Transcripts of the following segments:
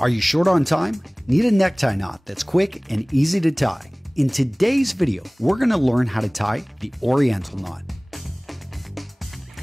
Are you short on time? Need a necktie knot that's quick and easy to tie? In today's video, we're going to learn how to tie the Oriental knot.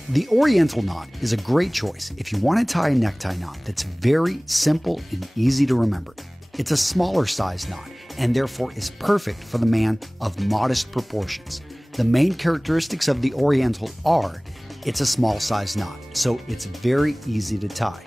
The Oriental knot is a great choice if you want to tie a necktie knot that's very simple and easy to remember. It's a smaller size knot and therefore is perfect for the man of modest proportions. The main characteristics of the Oriental are it's a small size knot, so it's very easy to tie.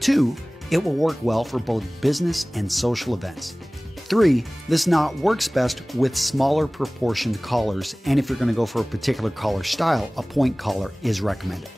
Two, it will work well for both business and social events. Three, this knot works best with smaller proportioned collars, and if you're going to go for a particular collar style, a point collar is recommended.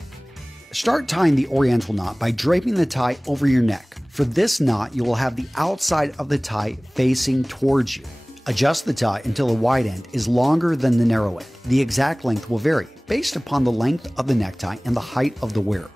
Start tying the oriental knot by draping the tie over your neck. For this knot, you will have the outside of the tie facing towards you. Adjust the tie until the wide end is longer than the narrow end. The exact length will vary based upon the length of the necktie and the height of the wearer.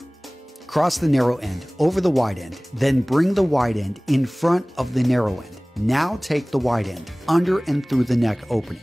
Cross the narrow end over the wide end, then bring the wide end in front of the narrow end. Now take the wide end under and through the neck opening.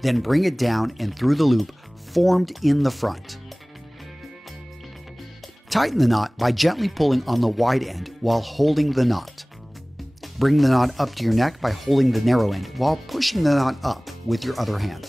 Then bring it down and through the loop formed in the front. Tighten the knot by gently pulling on the wide end while holding the knot. Bring the knot up to your neck by holding the narrow end while pushing the knot up with your other hand.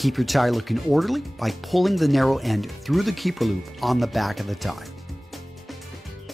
Keep your tie looking orderly by pulling the narrow end through the keeper loop on the back of the tie.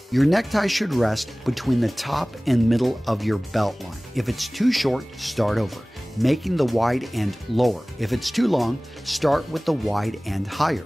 Your necktie should rest between the top and middle of your belt line. If it's too short, start over, making the wide end lower. If it's too long, start with the wide end higher.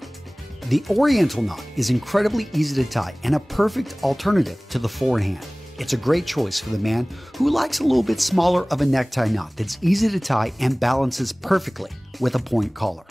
The Oriental knot is incredibly easy to tie and a perfect alternative to the four-in-hand. It's a great choice for the man who likes a little bit smaller of a necktie knot that's easy to tie and balances perfectly with a point collar.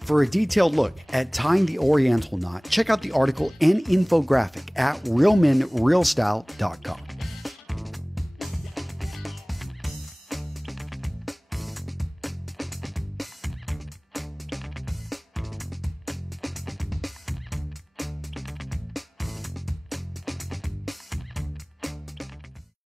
For a detailed look at tying the Oriental knot, check out the article and infographic at realmenrealstyle.com.